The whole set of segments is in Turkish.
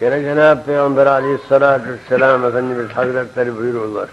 Gene Cenab-ı Peygamber aleyhissalatü vesselam Efendimiz Hazretleri buyuruyorlar.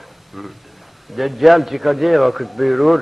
Deccal çıkacağı vakit buyurur,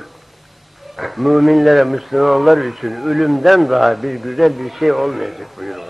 müminlere, Müslümanlar için ölümden daha bir güzel bir şey olmayacak buyurur.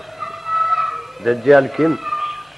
Deccal kim?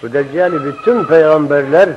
Bu Deccal'i bütün peygamberler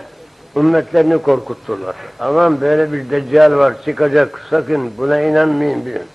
ümmetlerini korkuttular. Aman böyle bir Deccal var çıkacak sakın buna inanmayın bilin.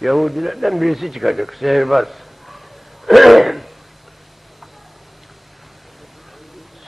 Yahudilerden birisi çıkacak, sihirbaz.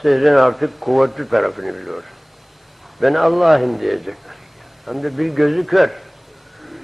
Sihrin artık kuvvetli tarafını biliyor. Ben Allah'ım diyecekler. Hem de bir gözü kör.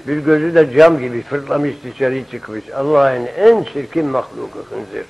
Bir gözü de cam gibi fırlamış dışarı çıkmış. Allah'ın en çirkin mahluku hınzır.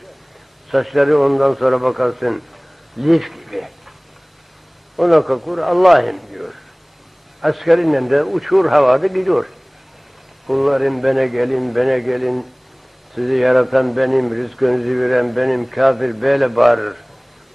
Saçları ondan sonra bakarsın lif gibi. Ona kalkır Allah'ım diyor. Askerinden de uçur havada gidiyor. Kullarım bana gelin, bana gelin. Sizi yaratan benim, rızkınızı veren benim, kafir böyle bağırır.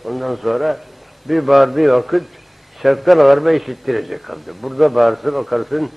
Ondan sonra bir bağırdığı vakit şartlar alarma işittirecek kaldı. Burada bağırsa bakarsın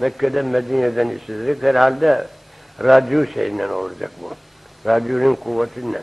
Mekke'den Medine'den işitirecek. Herhalde radyo şeyinden olacak bu. Radyonun kuvvetinden.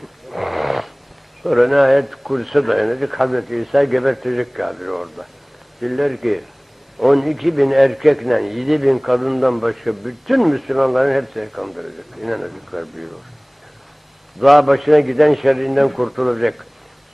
Sonra nihayet kursa dayanacak. Hazreti İsa gebertecek kafir orada. Diller ki 12 bin erkekle 7 bin kadından başka bütün Müslümanların hepsini kandıracak. İnanacaklar buyuruyor. Dağ başına giden şerrinden kurtulacak.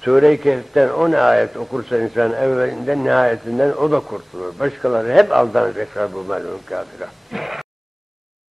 Sure-i Kehf'ten 10 ayet okursa insan evvelinden nihayetinden o da kurtulur. Başkaları hep aldanacaklar bu melun kafire.